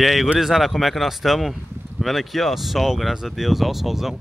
E aí, gurizada, como é que nós estamos? Vendo aqui, ó, sol, graças a Deus, ó o solzão.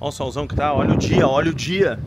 Ó o solzão que tá, olha o dia, olha o dia.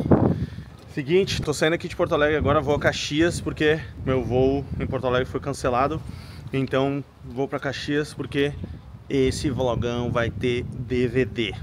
Seguinte, tô saindo aqui de Porto Alegre agora, vou a Caxias porque meu voo em Porto Alegre foi cancelado. Então vou pra Caxias porque esse vlogão vai ter DVD.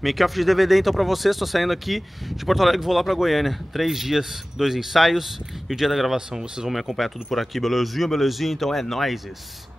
Make-off de DVD então pra vocês, tô saindo aqui de Porto Alegre, vou lá pra Goiânia. Três dias, dois ensaios e o dia da gravação. Vocês vão me acompanhar tudo por aqui, belezinha, belezinha? Então é nóis.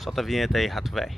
Solta a vinheta aí, rato velho.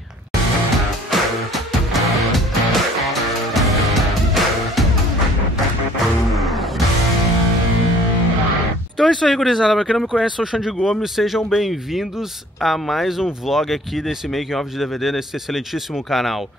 Então é isso aí, gurizada. Pra quem não me conhece, sou o Xande Gomes. Sejam bem-vindos a mais um vlog aqui desse making of de DVD nesse excelentíssimo canal.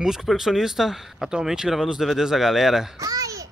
Músico percussionista, atualmente gravando os DVDs da galera.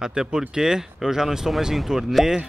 Até porque eu já não estou mais em turnê,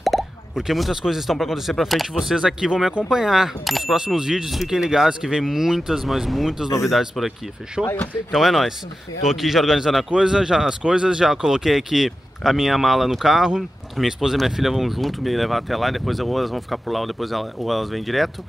porque muitas coisas estão para acontecer para frente e vocês aqui vão me acompanhar. Nos próximos vídeos fiquem ligados que vem muitas, mas muitas novidades por aqui, fechou? Então é nóis. Tô aqui já organizando a coisa, já as coisas, já coloquei aqui a minha mala no carro. Minha esposa e minha filha vão junto me levar até lá, depois ou elas vão ficar por lá ou depois elas, ou elas vêm direto.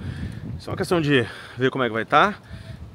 Isso é uma questão de ver como é que vai estar. Tá.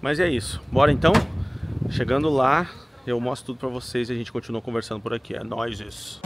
Mas é isso. Bora então. Chegando lá, eu mostro tudo pra vocês e a gente continua conversando por aqui. É nóis isso.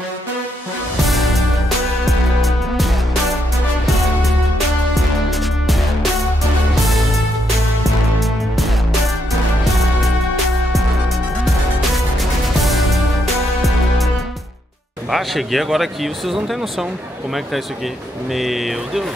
Ah, cheguei agora aqui, vocês não têm noção como é que tá isso aqui. Meu Deus,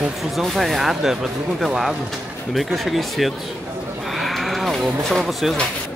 confusão vaiada pra tudo quanto é lado. Ainda bem que eu cheguei cedo. Uau, vou mostrar pra vocês, ó.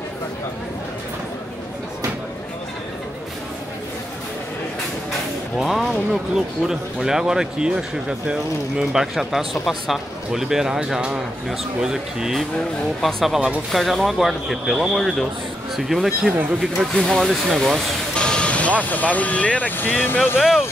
Uau, meu, que loucura. Olhar agora aqui, acho que já até o meu embarque já tá, só passar. Vou liberar já minhas coisas aqui vou, vou passar pra lá. Vou ficar já no aguardo, porque pelo amor de Deus. Seguimos daqui, vamos ver o que, que vai desenrolar desse negócio. Nossa, barulheira aqui, meu Deus!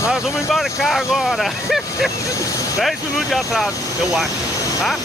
Nós vamos embarcar agora! 10 minutos de atraso, eu acho, tá?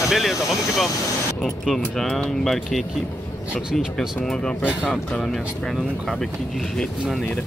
Tá beleza, vamos que vamos. Pronto, turma, já embarquei aqui. Só que é o seguinte, pensando num avião apertado, cara, minhas pernas não cabem aqui de jeito maneira.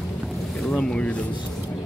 Pelo amor de Deus.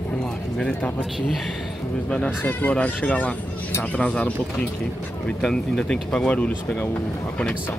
Vamos lá, primeira etapa aqui. Talvez vai dar certo o horário de chegar lá. Tá atrasado um pouquinho aqui. Ainda tem que ir pra Guarulhos pegar o, a conexão.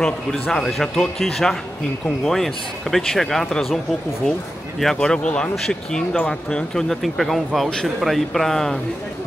Pronto, gurizada, já tô aqui já em Congonhas. Acabei de chegar, atrasou um pouco o voo. E agora eu vou lá no check-in da Latam, que eu ainda tenho que pegar um voucher para ir para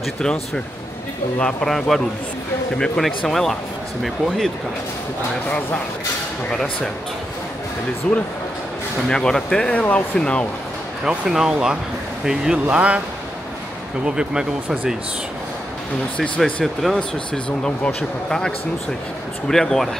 de transfer lá para Guarulhos. Porque a minha conexão é lá. Vai ser meio corrido, cara. Porque tá meio atrasado. Mas vai dar certo. Belezura? Também agora até lá o final. Até o final lá. E de lá eu vou ver como é que eu vou fazer isso. Eu não sei se vai ser transfer, se eles vão dar um voucher para táxi, não sei. Vou descobrir agora.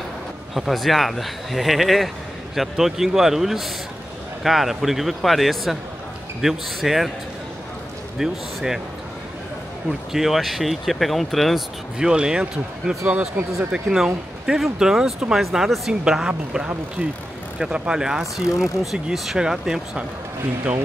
Rapaziada, é, já tô aqui em Guarulhos. Cara, por incrível que pareça, deu certo. Deu certo. Porque eu achei que ia pegar um trânsito violento. E no final das contas até que não. Teve um trânsito, mas nada assim brabo, brabo que, que atrapalhasse e eu não conseguisse chegar a tempo, sabe? Então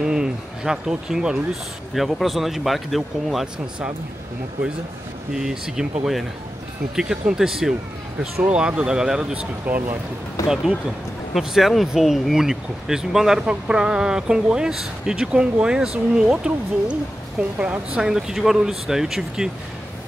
já tô aqui em Guarulhos. Já vou pra zona de embarque, deu como lá descansado, uma coisa. E seguimos pra Goiânia. O que que aconteceu? Pessoa lá da galera do escritório lá, da dupla, não fizeram um voo único. Eles me mandaram para Congonhas e de Congonhas um outro voo comprado saindo aqui de Guarulhos. Daí eu tive que.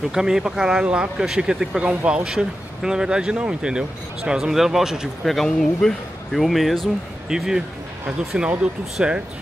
Eu caminhei pra caralho lá porque eu achei que ia ter que pegar um voucher. E na verdade não, entendeu? Os caras não me deram voucher, eu tive que pegar um Uber, eu mesmo, e vir. Mas no final deu tudo certo.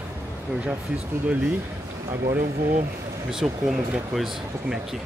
Eu já fiz tudo ali. Agora eu vou ver se eu como alguma coisa. Vou comer aqui.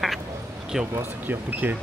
Aqui eu gosto aqui, ó, porque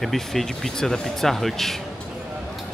é buffet de pizza da Pizza Hut.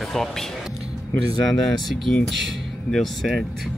É top. Gurizada, é seguinte, deu certo.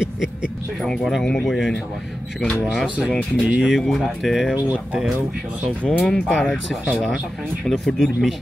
então agora arruma Goiânia. Chegando lá, vocês vão comigo até o hotel. Só vamos parar de se falar quando eu for dormir.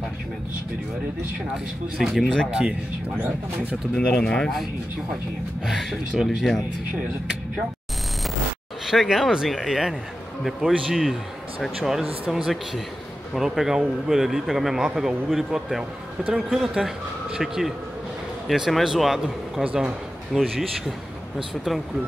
Seguimos aqui, tá bom? Eu já tô dentro da aeronave. Tô aliviado. Chegamos em Goiânia. Depois de 7 horas estamos aqui. Agora vou pegar o Uber ali, pegar minha mala, pegar o Uber e ir pro hotel. Foi tranquilo até. Achei que ia ser mais zoado por causa da logística, mas foi tranquilo.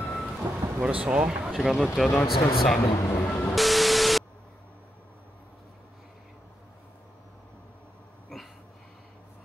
Agora é só chegar no hotel e dar uma descansada.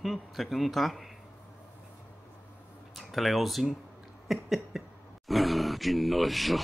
Hum, até que não tá. Tá legalzinho. hum, que nojo.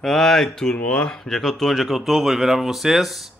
Ai, turma, ó. Onde é que eu tô? Onde é que eu tô? Vou liberar pra vocês.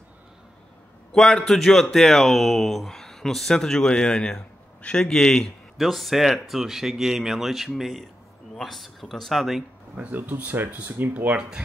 Quarto de hotel no centro de Goiânia. Cheguei. Deu certo. Cheguei meia-noite e meia. Nossa, tô cansado, hein? Mas deu tudo certo. Isso que importa.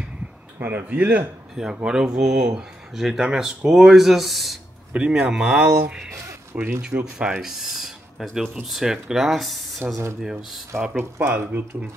Maravilha. E agora eu vou ajeitar minhas coisas, abrir minha mala. Depois a gente vê o que faz. Mas deu tudo certo, graças a Deus. Tava preocupado, viu, turma?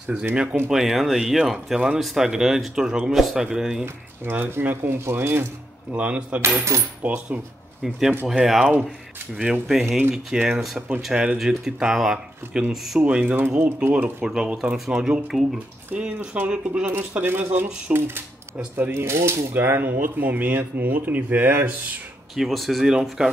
Vocês vêm me acompanhando aí, ó. Até lá no Instagram, editor, joga o meu Instagram aí. Galera que me acompanha lá no Instagram eu posto em tempo real, ver o perrengue que é nessa ponte aérea do jeito que tá lá. Porque no sul ainda não voltou, o aeroporto vai voltar no final de outubro. E no final de outubro eu já não estarei mais lá no sul. Já estarei em outro lugar, num outro momento, num outro universo. Que vocês irão ficar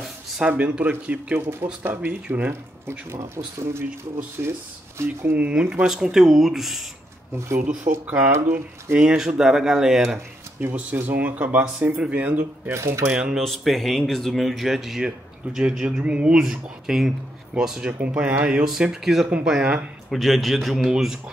sabendo por aqui, porque eu vou postar vídeo, né? Vou continuar postando vídeo para vocês. E com muito mais conteúdos. Conteúdo focado em ajudar a galera e vocês vão acabar sempre vendo e acompanhando meus perrengues do meu dia a dia, do dia a dia de músico. Quem gosta de acompanhar, eu sempre quis acompanhar o dia a dia de um músico.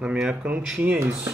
Na minha época não tinha isso.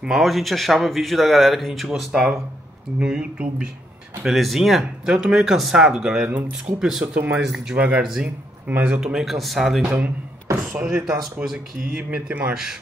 Mal a gente achava vídeo da galera que a gente gostava no YouTube. Belezinha? Então eu tô meio cansado, galera. Não desculpe se eu tô mais devagarzinho, mas eu tô meio cansado, então só ajeitar as coisas aqui e meter marcha.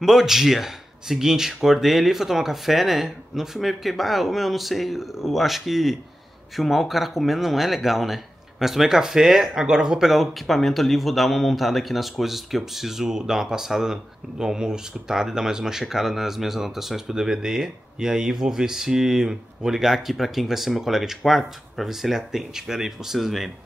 Bom dia! Seguinte, acordei ali, fui tomar café, né? Não filmei porque, bah, meu, eu não sei, eu acho que filmar o cara comendo não é legal, né? Mas tomei café, agora eu vou pegar o equipamento ali, vou dar uma montada aqui nas coisas, porque eu preciso dar uma passada do almoço escutado e dar mais uma checada nas minhas anotações pro DVD. E aí vou ver se. Vou ligar aqui para quem vai ser meu colega de quarto, para ver se ele atende. Pera aí pra vocês verem.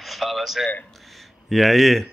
Fala, Zé. E aí?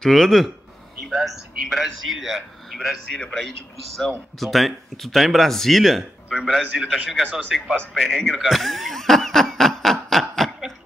Tudo? Em, em Brasília. Em Brasília, pra ir de busão. Tu tá, em... tu tá em Brasília? Tô em Brasília. Tá achando que é só você que passa perrengue no caminho?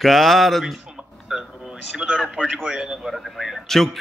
Cara. Fui de fumaça no... em cima do aeroporto de Goiânia agora de manhã. Tinha o-.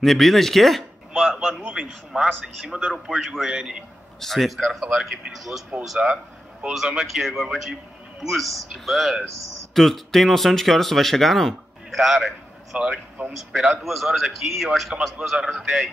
Neblina de quê? Uma, uma nuvem de fumaça em cima do aeroporto de Goiânia aí. Os caras falaram que é perigoso pousar. Pousamos aqui, agora eu vou de bus, de bus. Tu tem noção de que horas tu vai chegar, não? Cara, falaram que vamos esperar duas horas aqui e eu acho que é umas duas horas até aí.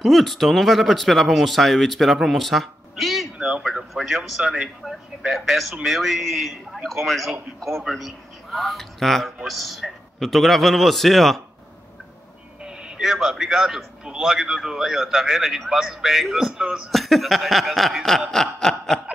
Putz, então não vai dar pra te esperar pra almoçar. Eu ia te esperar pra almoçar. Ih, não, perdão, pode ir almoçando aí. Pe- Peço o meu e, e coma, junto, coma por mim. Tá. Eu tô gravando você, ó. Eba, obrigado pro vlog do, do. Aí, ó, tá vendo? A gente passa os bem gostosos. Casa feliz, né?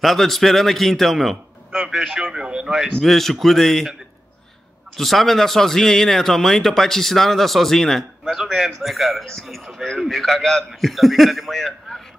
Tá, tô te esperando aqui então, meu. Não, fechou, meu. É nóis. Beijo, cuida aí. Tu sabe andar sozinho aí, né? Tua mãe e teu pai te ensinaram a andar sozinho, né? Mais ou menos, né, cara? Sim, tô meio, meio cagado, né? Ainda bem que tá de manhã.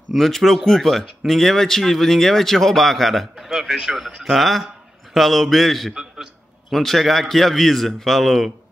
Não te preocupa. Ninguém vai te, ninguém vai te roubar, cara. Não, fechou, tá tudo Tá? Falou, beijo. Quando chegar aqui, avisa. Falou.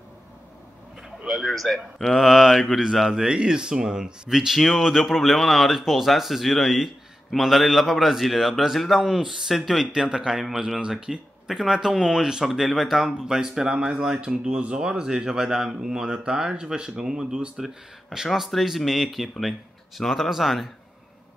Valeu, Zé. Ai, gurizada, é isso, mano. Vitinho deu problema na hora de pousar, vocês viram aí. E mandaram ele lá pra Brasília. A Brasília dá uns 180 km mais ou menos aqui. Até que não é tão longe, só que daí ele vai, tá, vai esperar mais lá. Então, duas horas, aí já vai dar uma da tarde, vai chegar uma, duas, três. Vai chegar umas três e meia aqui por aí. Se não atrasar, né?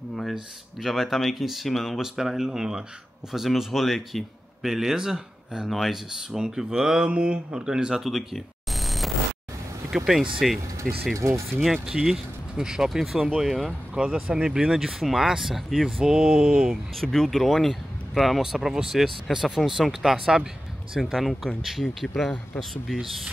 Mas já vai estar meio que em cima, não vou esperar ele não, eu acho. Vou fazer meus rolês aqui. Beleza? É nóis isso. Vamos que vamos organizar tudo aqui. O que, que eu pensei? Pensei, vou vir aqui no shopping Flamboyant por causa dessa neblina de fumaça e vou subir o drone pra mostrar pra vocês essa função que tá, sabe? Sentar num cantinho aqui pra subir isso.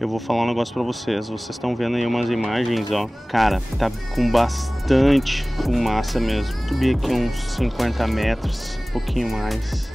Eu vou falar um negócio pra vocês. Vocês estão vendo aí umas imagens, ó. Cara, tá com bastante fumaça mesmo. Subi aqui uns 50 metros, um pouquinho mais.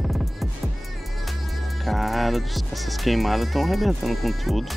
Cara, essas queimadas estão arrebentando com tudo.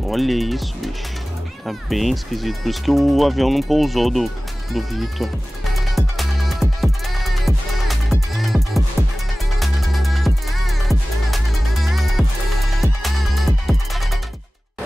Olha isso, bicho. Tá bem esquisito. Por isso que o avião não pousou do, do Victor.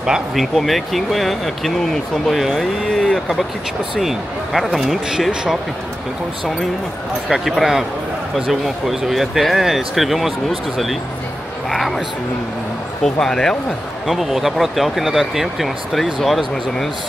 Bah, vim comer aqui em Goiânia, aqui no, no Flamboyant e acaba que, tipo assim, cara, tá muito cheio o shopping, não tem condição nenhuma de ficar aqui pra fazer alguma coisa. Eu ia até escrever umas músicas ali. Ah, mas um povaréu, velho? Não, vou voltar pro hotel que ainda dá tempo, tem umas 3 horas mais ou menos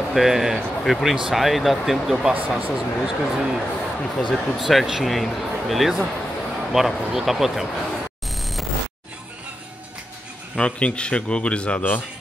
até eu ir pro ensaio e dá tempo de eu passar essas músicas e, e fazer tudo certinho ainda, beleza? Bora, vou voltar pro hotel. Olha quem que chegou, gurizada, ó.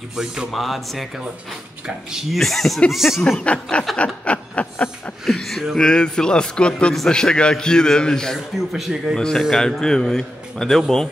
De banho tomado, sem aquela catiça do sul. Ele se lascou todo pra chegar aqui, né, bicho? Carpio pra chegar aí. Você é carpio, hein? Mas deu bom.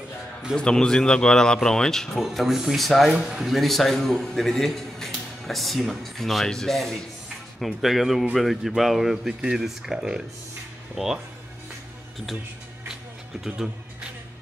Estamos indo agora lá pra onde? Pô, Estamos indo pro ensaio, primeiro ensaio do DVD, pra cima. Nós. Vamos pegando o Uber aqui. Bah, eu tenho que ir nesse cara, velho. Ó. Tudum. Tudum.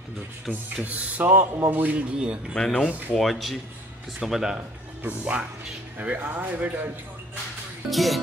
Tudum, tudum, tudum. Só uma moringuinha. Mas não pode, porque senão vai dar copyright. É ver- Ah, é verdade. Yeah,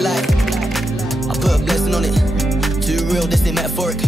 like I put a blessing on it. Too real, this ain't metaphoric.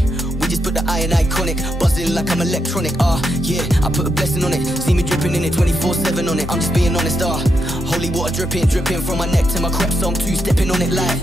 We just put the iron iconic, buzzing like I'm electronic. Ah, yeah, I put a blessing on it. See me dripping in it 24/7 on it. I'm just being honest. Ah, holy water dripping, dripping from my neck to my crep, so I'm two stepping on it like.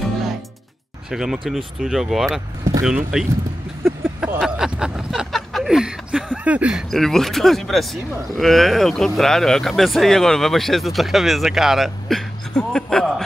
Chegamos aqui no estúdio agora. Eu não. Aí! Ele botou. Assim pra cima? É, é o contrário. É a cabeça aí agora. Vai baixar isso na tua cabeça, cara. Opa!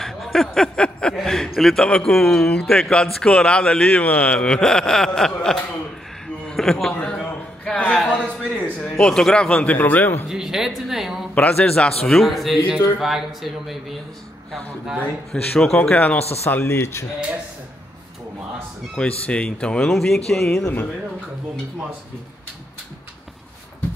Ele tava com um teclado escorado ali, mano. É foda a experiência, né? Pô, tô gravando, tem problema? De jeito nenhum. Prazerzaço, viu? Prazer, gente. Vitor. Wagner, sejam bem-vindos. Fique à vontade. Fechou? Qual que é a nossa salite? É essa. Pô, massa. Não conheci então. Eu não vim aqui ainda, mano. Também não, cara. Pô, muito massa aqui.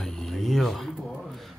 Aí, ó.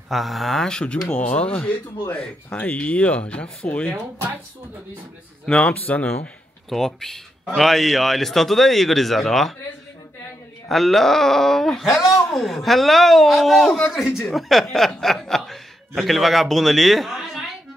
Ah, show de bola. jeito, moleque. Aí, ó, já foi. Tem um pai de surdo ali se precisar. Não, precisa não. Top. Aí, ó, eles estão tudo aí, gurizada, ó. 13 litros de tag ali. Hello! Hello! Hello! Não acredito. Aquele vagabundo ali.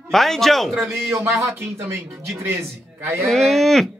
Vai, Indião! Outra ali, o Mar Hakim também, de 13. Aí é. Hum.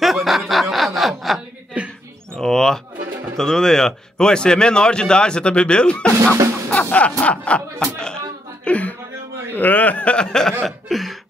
A bandeira também é o canal. Ó, tá todo mundo aí, ó. Ué, você é menor de idade, você tá bebendo?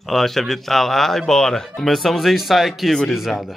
Olha lá, o Xavi tá lá e bora. Começamos o ensaio aqui, gurizada.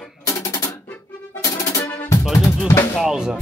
Só Jesus na causa.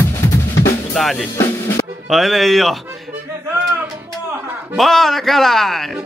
Dali. Olha aí, ó. Bora, caralho!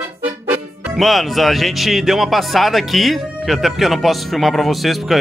Manos, a gente deu uma passada aqui, que até porque eu não posso filmar pra vocês, porque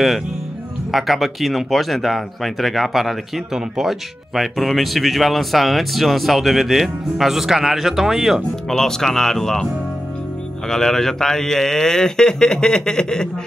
acaba que não pode, né? Dá, vai entregar a parada aqui, então não pode. Vai, provavelmente esse vídeo vai lançar antes de lançar o DVD. Mas os canários já estão aí, ó. Olha lá os canários lá, ó. A galera já tá aí, é.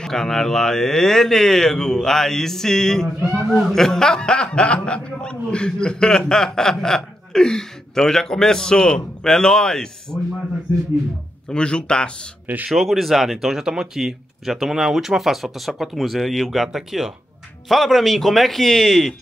O canário lá, é, nego. Aí sim. então já começou. É nóis. Tamo juntasso. Fechou, gurizada? Então já estamos aqui. Já estamos na última fase, falta só quatro músicas. E o gato tá aqui, ó. Fala pra mim, como é que.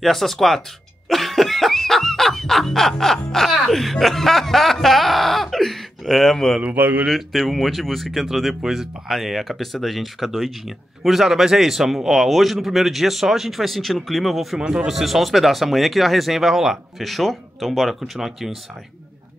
E essas quatro? é, mano, o bagulho teve um monte de música que entrou depois. Ah, é, a cabeça da gente fica doidinha. Gurizada, mas é isso. Ó, hoje no primeiro dia só a gente vai sentindo o clima. Eu vou filmando pra vocês só uns pedaços amanhã que a resenha vai rolar. Fechou? Então bora continuar aqui o ensaio.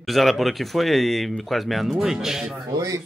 Gurizada, por aqui foi quase meia-noite. Foi.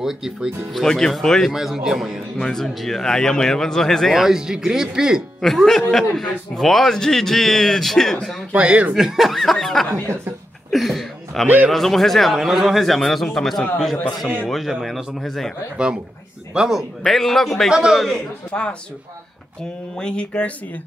Foi que foi que foi. Foi que foi. Tem mais um dia amanhã. Mais um dia. Aí amanhã vamos resenhar. Voz de gripe! Voz de. de, de... Paeiro! Amanhã nós vamos resenhar. Amanhã nós vamos resenhar. Amanhã nós vamos estar mais tranquilos. Já passamos hoje. Amanhã nós vamos resenhar. Vamos! Vamos! Bem louco, bem todo. Fácil. Com o Henrique Garcia.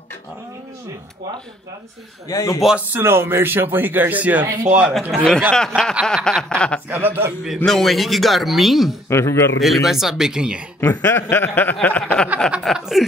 E aí? Não posso isso não, merchan pro Henrique Garcia. Fora. Não, o Henrique Garmin, ele vai saber quem é.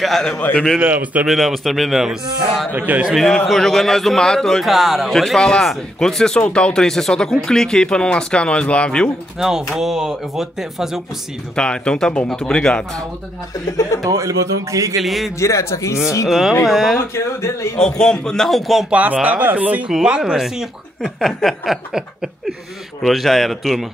Cara, mano. Terminamos, terminamos, terminamos. Aqui, ó, esse menino ficou jogando nós no mato hoje. cara, Deixa eu te falar. isso. Quando você soltar o trem, você solta com um clique aí pra não lascar nós lá, viu? Não, eu vou, eu vou ter- fazer o possível. Tá, então tá bom. Muito obrigado. A outra de ratinho. Então, ele botou um clique ali direto, só que em 5. Não, é. delay. O comp... Não, o compasso Bah, tava que loucura, 4 por velho. 5. Por hoje já era, turma.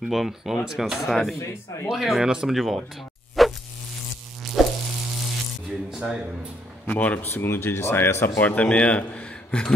Vamos, vamos descansar. ali. Morreu. Amanhã nós estamos de volta. Dia de ensaio. Bora pro segundo dia de ensaio. Essa porta é meio.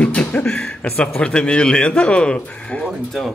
Essa porta é meio lenta, ô. Porra, então.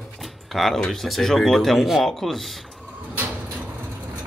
Cara, hoje você jogou até um óculos.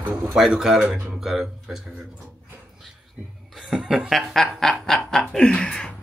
O, o pai do cara, né? Quando o cara faz cagada.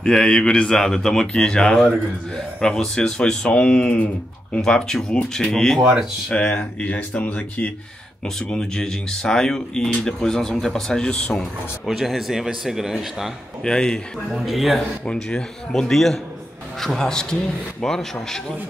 E aí, gurizada, tamo aqui já. Bora, gurizada. Pra vocês foi só um, um VaptVupt aí. Um corte. É, e já estamos aqui no segundo dia de ensaio e depois nós vamos ter passagem de som. Hoje a resenha vai ser grande, tá? E aí? Bom dia. Bom dia. Bom dia. Churrasquinho. Bora, churrasquinho.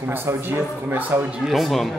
Começar o dia, começar o dia. Então assim. vamos.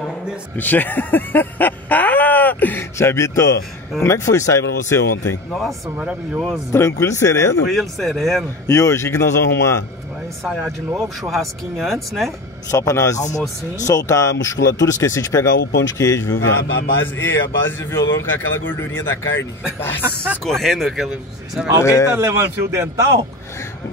Chabito, como é que foi sair pra você ontem? Nossa, maravilhoso. Tranquilo e sereno? Tranquilo, sereno. E hoje, o que nós vamos arrumar? Ensaiar de novo, churrasquinho antes, né? Só pra nós Almocinho. soltar a musculatura, esqueci de pegar o pão de queijo, viu, A, viado? a base, e a base do violão com aquela gordurinha da carne. Escorrendo aquela. Sabe? Alguém É. tá levando fio dental?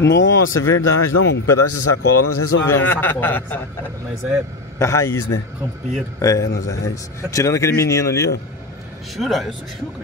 Nossa, é verdade. Não, um pedaço de sacola nós resolvemos. Ah, sacola, sacola. Mas é É raiz, né? campeiro. É, nós é raiz. Tirando aquele menino ali, ó. Jura? Eu sou chucro.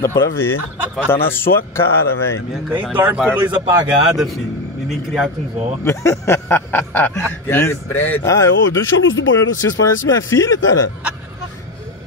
Dá pra ver. Tá na sua cara, velho. Nem dorme com luz apagada, filho. Menino criar com vó. Piada de prédio. Ah, ô, deixa a luz do banheiro vocês, parece minha filha, cara.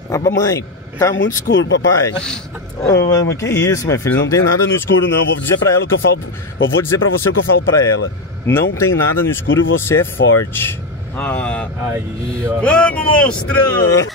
Ah, mãe, tá muito escuro, papai. Mãe, mas que isso, minha filha? Não tem nada no escuro, não. Vou dizer pra ela o que eu falo. Eu vou dizer pra você o que eu falo pra ela. Não tem nada no escuro e você é forte. Ah. Aí, ó. Vamos, monstrão!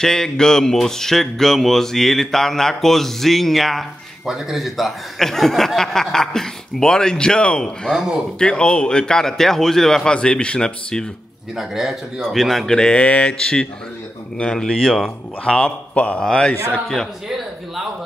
Chegamos, chegamos e ele tá na cozinha. Pode acreditar. Bora, Indião! Vamos. Que, oh, cara, até arroz ele vai fazer, bicho, não é possível. Vinagrete ali, ó. Vinagrete. Abre ali. Ali, ó. Rapaz, Ela aqui, ó. cozinheira,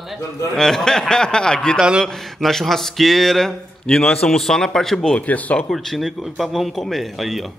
né? aqui tá no- na churrasqueira. E nós estamos só na parte boa, que é só curtindo e, e vamos comer. Aí, ó.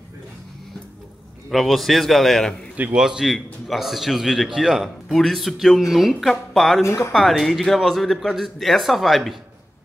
Pra vocês, galera, que gostam de assistir os vídeos aqui, ó. Por isso que eu nunca paro, nunca parei de gravar os DVD por causa dessa vibe.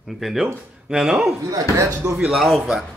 Entendeu? Não é não? Vinagrete do Vilalva.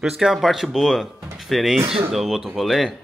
Por isso que é a parte boa, diferente do outro rolê.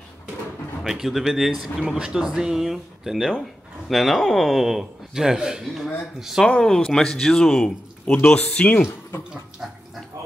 Aqui o DVD é esse clima gostosinho, entendeu? Não é não, Jeff? né? Só, como é que se diz, o, o docinho.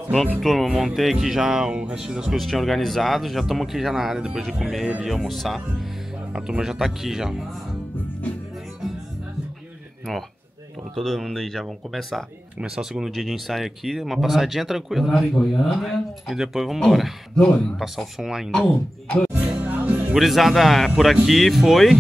Pronto, turma, montei aqui já o restinho das coisas que tinha organizado. Já estamos aqui já na área, depois de comer e almoçar. A turma já tá aqui já. Ó, todo mundo aí já vamos começar. Começar o segundo dia de ensaio aqui, uma passadinha tranquila. E depois vamos embora. Passar o som lá ainda. Gurizada, por aqui foi.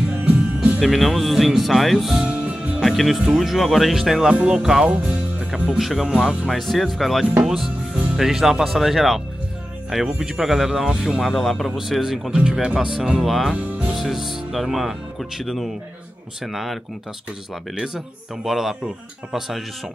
Terminamos os ensaios aqui no estúdio. Agora a gente tá indo lá pro local. Daqui a pouco chegamos lá mais cedo, ficar lá de boas, pra gente dar uma passada geral. Aí eu vou pedir pra galera dar uma filmada lá pra vocês enquanto eu estiver passando lá, vocês darem uma curtida no, no cenário, como tá as coisas lá, beleza? Então bora lá pro, pra passagem de som.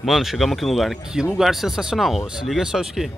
Mano, chegamos aqui no lugar. Que lugar sensacional, ó. Se liga só isso aqui.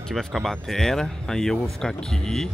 Aqui vai ficar a batera, aí eu vou ficar aqui.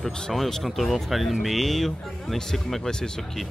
Percussão, aí os cantores vão ficar ali no meio. Nem sei como é que vai ser isso aqui.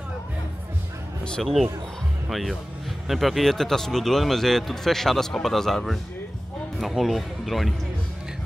Vai ser louco. Aí, ó. Nem pior que eu ia tentar subir o drone, mas é tudo fechado as copas das árvores. Não rolou o drone.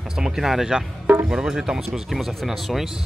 Nós estamos aqui na área já. Agora eu vou ajeitar umas coisas aqui, umas afinações.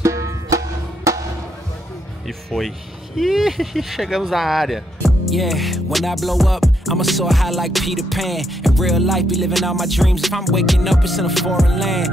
E foi. Ih, Chegamos na área. Yeah, when I blow up, I'ma soar high like Peter Pan. In real life, be living out my dreams. If I'm waking up, it's in a foreign land.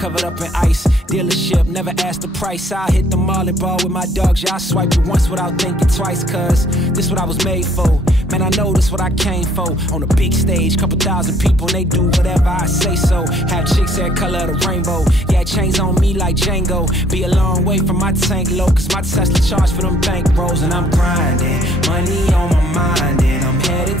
Covered up in ice. Dealership, never asked the price. I hit the molly ball with my dogs. Yeah, I swiped it once without thinking twice. Cause this what I was made for. Man, I know this what I came for. On a big stage, couple thousand people, and they do whatever I say so. Have chicks that color of the rainbow. Yeah, chains on me like Django. Be a long way from my tank low. Cause my Tesla charge for them bank rolls. And I'm grinding. Money on my mind. And I'm headed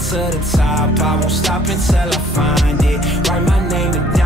to the top. I won't stop until I find it. Write my name diamonds.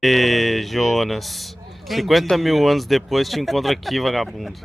E Jonas, 50 mil anos depois te encontro aqui, vagabundo.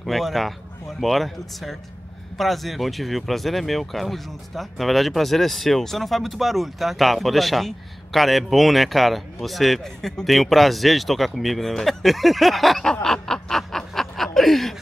Como é que tá? Bora? Tudo certo. Prazer. Bom te ver, o prazer é meu, cara. Tamo junto, tá? Na verdade, o prazer é seu. Só não faz muito barulho, tá? Tá, pode deixar. ladinho. Cara, é bom, né, cara? Você tem o prazer de tocar comigo, né, velho?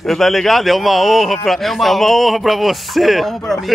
Você tá ligado? É uma honra pra, é uma, honra pra você. É uma honra pra mim.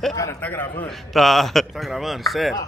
Cara, tá gravando? Tá. Tá gravando? Sério?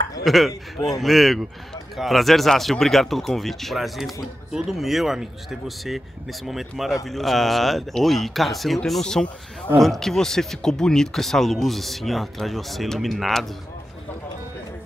Pô, mano. Nego. Cara. Prazerzaço, obrigado pelo convite. Prazer foi todo meu, amigo, de ter você nesse momento maravilhoso. Ah, oi, cara, você não tem sou- noção quanto que você ficou bonito com essa luz assim, ó, atrás de você, iluminado.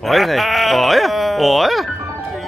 Olha, velho. Olha, olha.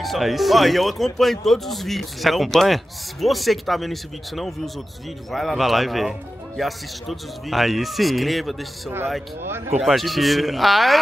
Só. Aí sim. Ó, e eu acompanho todos os vídeos. Você acompanha? se Você que tá vendo esse vídeo, se não viu os outros vídeos, vai lá Vai lá e canal vê. E assiste todos os vídeos. Aí sim. Se inscreva, deixe seu like. e sininho. Ai,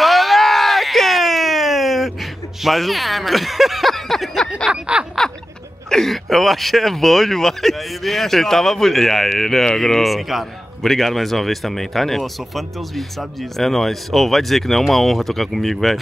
moleque! Mas o... Eu achei é bom demais. aí, vem Ele tava bonito. E aí, negro? Isso, cara. Obrigado mais uma vez também, tá, né? Pô, sou fã dos teus vídeos, sabe disso. É nóis. Ô, vai dizer que não é uma honra tocar comigo, velho.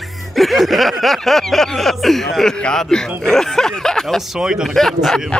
É um sonho tocar com você, velho.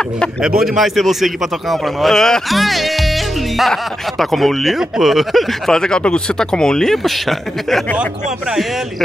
É bom demais ter você aqui pra tocar uma pra nós. tá com a mão limpa? Faz aquela pergunta, você tá com a mão limpa, chat? Coloca uma pra ele.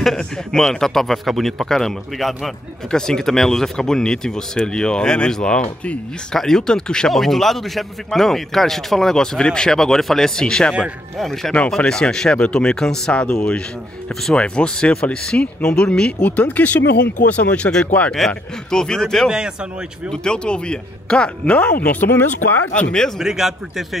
Mano, tá top, vai ficar bonito pra caramba. Obrigado, mano. Fica assim que também a luz vai ficar bonita em você ali, ó. É, a né? luz lá, ó. Que isso. Cara, e o tanto que o Sheba Não, e do lado do chefe eu fico mais Não, bonito. cara, deixa eu te falar um negócio. Eu virei pro Sheba agora e falei assim, Sheba. Mano, o chefe é Não, eu falei assim, ó, pancada. Sheba, eu tô meio cansado hoje. Ele falou assim, ué, é você? Eu falei, sim, não dormi. O tanto que esse homem roncou essa noite naquele quarto, É? cara. Tu ouviu do Dormi teu? bem essa noite, viu? Do teu tu ouvia? Cara, não, nós estamos no mesmo quarto. Ah, no mesmo? Obrigado por ter feito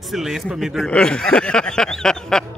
silêncio pra me dormir.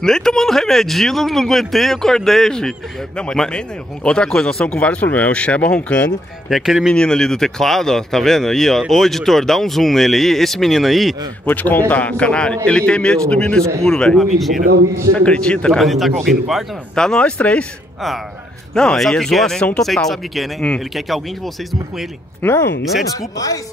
Nem tomando remedinho, não, não aguentei e acordei, fi. Não, mas, Mas- também, né? roncado. Outra coisa, nós estamos com vários problemas. É o Sheba roncando e aquele menino ali do teclado, ó, tá vendo aí, ó? Ô, editor, dá um zoom nele aí. Esse menino aí, vou te contar, canário, ele tem medo de dormir no escuro, velho. Mentira. Você acredita, Mas cara? ele tá com alguém no quarto, não? Tá nós três. Ah. Não, aí é que zoação né? Sei que total. sabe o que é, né? Hum. Ele quer que alguém de vocês durma com ele. Não, não. Isso é desculpa. Mais,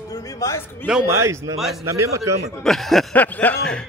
dormir mais comigo. Não, é. mais, na- Mais na que mesma tá cama. dormindo.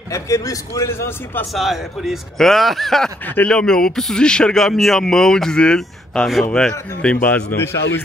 Não, é porque no escuro eles vão assim passar, é por isso, cara. ele é o meu, eu preciso enxergar a minha mão, diz ele. Ah, não, velho, tem base não.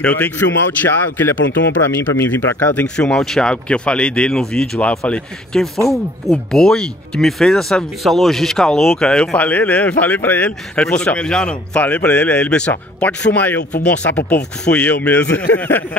Eu tenho que filmar o Thiago, que ele aprontou uma pra mim, pra mim vir pra cá. Eu tenho que filmar o Thiago, porque eu falei dele no vídeo lá. Eu falei, quem foi o, o boi que me fez essa, essa logística louca? Aí eu falei, né? Eu falei pra ele. Aí ele falou assim: ó, ele já, não? Falei pra ele, aí ele disse: ó, pode filmar eu, pra mostrar pro povo que fui eu mesmo.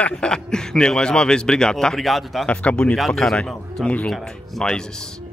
Nego, mais uma vez, obrigado, tá? Obrigado, tá? Vai ficar bonito Obrigado pra caralho. Tamo Tá junto. caralho. Nós.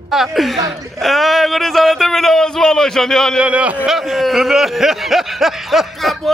Ai, gurizada, terminou mais uma noite. Ali, ali, ali. Acabou!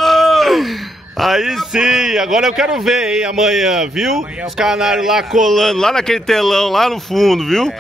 Aí sim, agora eu quero ver, hein, amanhã, viu? Os canários lá colando, lá naquele telão, lá no fundo, viu?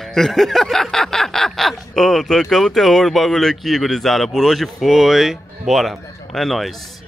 Ô, tocamos terror no bagulho aqui, gurizada. Por hoje foi. Bora, é nóis.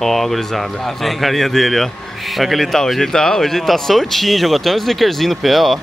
Ó, gurizada. Ó a carinha dele, ó. Olha que ele tá hoje. Ele tá, hoje ele tá soltinho, jogou até um sneakerzinho no pé, ó.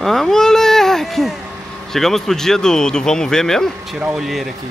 Ah, moleque! Chegamos pro dia do, do vamos ver mesmo? Tirar a olheira aqui.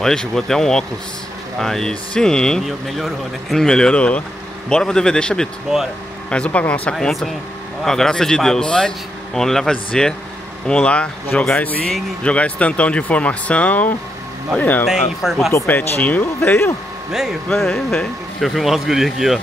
Olha, chegou até um óculos. Aí sim. Me- Melhorou, né? Hum, Melhorou. Bora pro DVD, Chabito. Bora. Mais um pra nossa Mais conta. um. Com a graça de Deus. pagode. Vamos lá fazer. Vamos lá Vamos jogar swing. esse, jogar esse tantão de informação. Não Olha, tem informação o topetinho veio. Veio? Veio, veio. Deixa eu filmar os guri aqui, ó.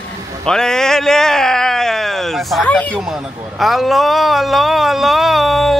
Olha Vai eles! falar que tá filmando agora. Alô, alô,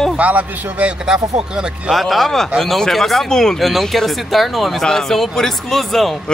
alô! Fala, bicho velho, que tava fofocando aqui. Ah, tava? Tava Eu não Você é quero vagabundo. ci- Eu não quero citar nomes, Tá. nós somos por exclusão.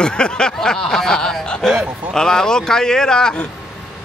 Olha lá, alô, Caieira!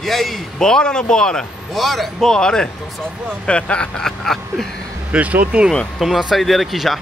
E aí, Bora ou não bora? bora? Bora! Então só vamos. Fechou, turma? Tamo na saideira aqui já.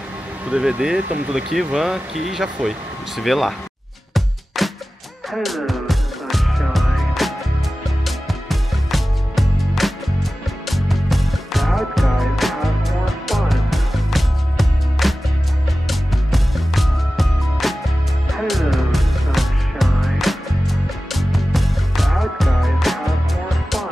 O DVD, tamo tudo aqui, van aqui e já foi. A gente se vê lá.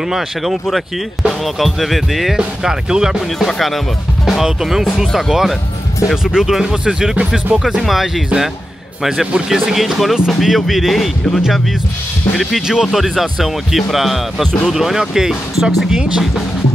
Turma, chegamos por aqui, estamos no local do DVD. Cara, que lugar bonito pra caramba. Ó, eu tomei um susto agora. Eu subi o drone e vocês viram que eu fiz poucas imagens, né? Mas é porque é o seguinte, quando eu subi, eu virei, eu não tinha visto. Ele pediu autorização aqui pra, pra subir o drone, ok. Só que é o seguinte,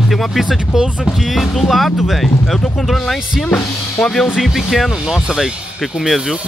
tem uma pista de pouso aqui do lado, velho. Eu tô com o drone lá em cima, com um aviãozinho pequeno. Nossa, velho, fiquei com medo, viu?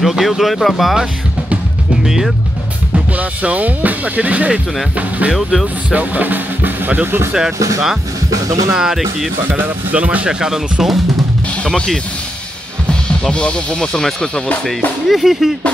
Joguei o drone pra baixo, com medo. Coração daquele jeito, né? Meu Deus do céu, cara. Mas deu tudo certo, tá? Nós estamos na área aqui, pra galera dando uma checada no som. Tamo aqui. Logo, logo eu vou mostrando mais coisas pra vocês.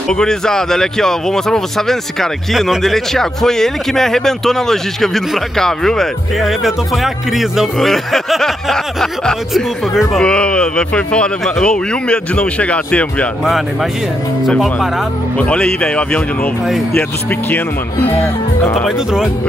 Ô, gurizada, olha aqui, ó. Vou mostrar pra vocês. Tá vendo esse cara aqui? O nome dele é Thiago. Foi ele que me arrebentou na logística vindo pra cá, viu, velho? Quem arrebentou foi a Cris, não foi. Ô, Desculpa, meu irmão. Mano, Mas foi foda. Ô, e o medo de não chegar a tempo, viado? Mano, imagina. São Paulo Mano. parado. Olha aí, velho, o avião de novo. Aí. E é dos pequenos, mano. É, é o tamanho do drone.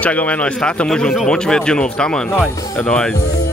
Tiagão, é nóis, tá? Tamo, Tamo junto. junto, Bom te ver de novo, tá, mano? Nóis. É nóis.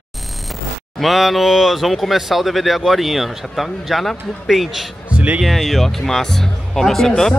Manos, vamos começar o DVD agora. Já tá já na, no pente. Se liguem aí, ó, que massa. Ó meu setup.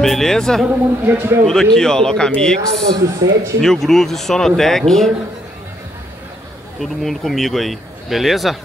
Beleza? Tudo aqui, ó, Locamix, New Groove, Sonotec. Todo mundo comigo aí, beleza?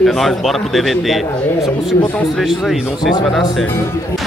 É nóis, bora pro DVD. Só consigo botar uns trechos aí, não sei se vai dar certo.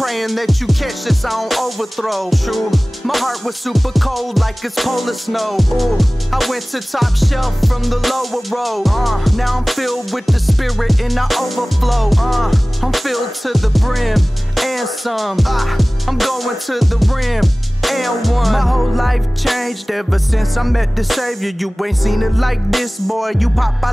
Praying that you catch this I don't overthrow. True, my heart was super cold like it's polar snow. Ooh, I went to top shelf from the lower row. Uh, now I'm filled with the spirit and I overflow. Uh, I'm filled to the brim and some. Uh, I'm going to the rim. And one. My whole life changed ever since I met the savior. You ain't seen it like this, boy. You pop, I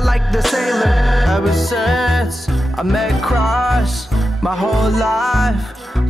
like the sailor. Ever since I met Christ, my whole life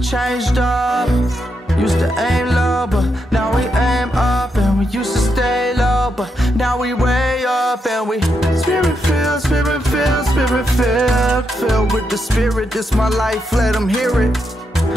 changed up. Used to aim low, but now we aim up. And we used to stay low, but now we way up. And we spirit filled, spirit filled, spirit filled. Filled with the spirit, this my life, let them hear it.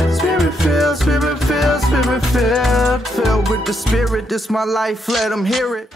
Spirit filled, spirit filled, spirit filled. Filled with the spirit, this my life, let them hear it.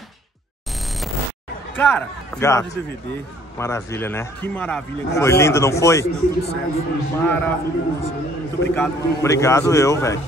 Cara, final Gato. de DVD. Maravilha, né? Que maravilha. Foi lindo, não foi? Tudo certo. Maravilhoso. Muito obrigado. mano. Obrigado eu, velho.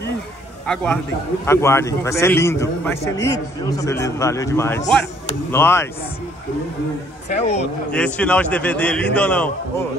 E aguardem. Aguardem, vai ser lindo. Vai ser lindo. Deus Vai ser lindo, valeu demais. Bora! Nós! Isso é outro. E esse final de DVD lindo ou não? Ô,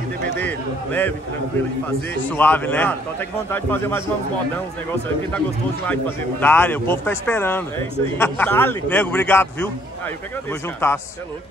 que DVD leve, tranquilo de fazer. Suave, né? Ah, tô até com vontade de fazer mais uns modão, uns negócios aí, porque tá gostoso demais de fazer, mano. Dale, o povo tá esperando. É isso aí. Dale. Nego, obrigado, viu? Ah, eu que agradeço, Tamo juntasso. É louco.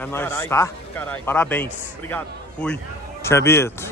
É nóis, tá? carai. Parabéns. Obrigado. Fui. Chabito.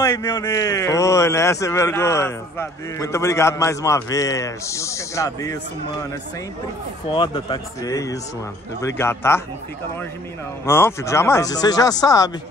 Oi, meu nego. Foi, né? Sem vergonha. Graças a Deus, Muito obrigado mano. mais uma Eu vez. que agradeço, mano. É sempre foda tá com Que você. isso, mano. Obrigado, tá? Não fica longe de mim, não. Não, fico jamais. Você já sabe.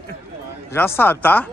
Já sabe, tá?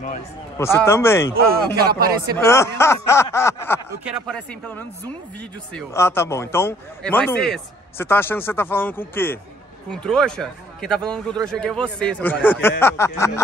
Nós. Você também. eu quero aparecer pelo menos. Eu quero aparecer em pelo menos um vídeo seu. Ah, tá bom. Então, É, manda vai um. ser esse. Você tá achando que você tá falando com o quê? Com trouxa? Quem tá falando com trouxa aqui é você, seu palhaço.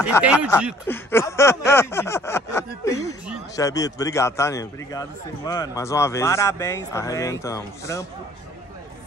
E tenho dito. E tem o dia. Chabito, obrigado, tá, nego? Obrigado, você, mano. Mais uma vez. Parabéns também. Arrebentamos. Trampo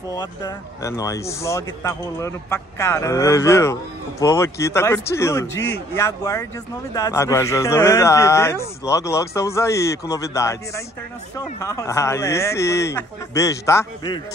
foda. É O nóis. vlog tá rolando pra caramba. É, viu? O povo aqui tá Vai curtindo. explodir e aguarde as novidades. do Aguarde as novidades. viu? Logo, logo estamos aí com Vai novidades. virar internacional Aí moleque. sim. Beijo, tá? Beijo.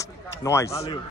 Nós. Valeu.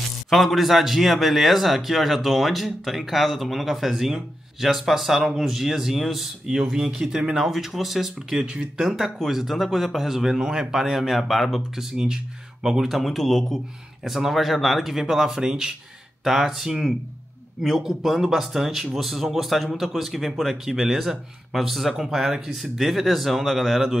Fala gurizadinha, beleza? Aqui eu já tô onde? Tô em casa tomando um cafezinho. Já se passaram alguns diazinhos e eu vim aqui terminar o vídeo com vocês, porque eu tive tanta coisa, tanta coisa pra resolver. Não reparem a minha barba, porque é o seguinte, o bagulho tá muito louco. Essa nova jornada que vem pela frente tá assim me ocupando bastante. Vocês vão gostar de muita coisa que vem por aqui, beleza? Mas vocês acompanharam aqui esse DVDzão da galera do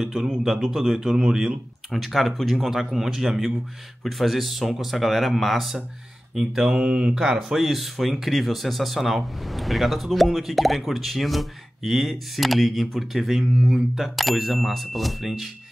Heitor, da dupla do Heitor Murilo, onde, cara, pude encontrar com um monte de amigo, pude fazer esse som com essa galera massa. Então, cara, foi isso, foi incrível, sensacional. Obrigado a todo mundo aqui que vem curtindo e se liguem porque vem muita coisa massa pela frente.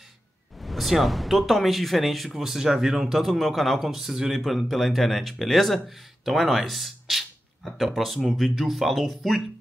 Assim, ó, totalmente diferente do que vocês já viram tanto no meu canal quanto vocês viram aí pela internet, beleza? Então é nóis. Até o próximo vídeo, falou, fui!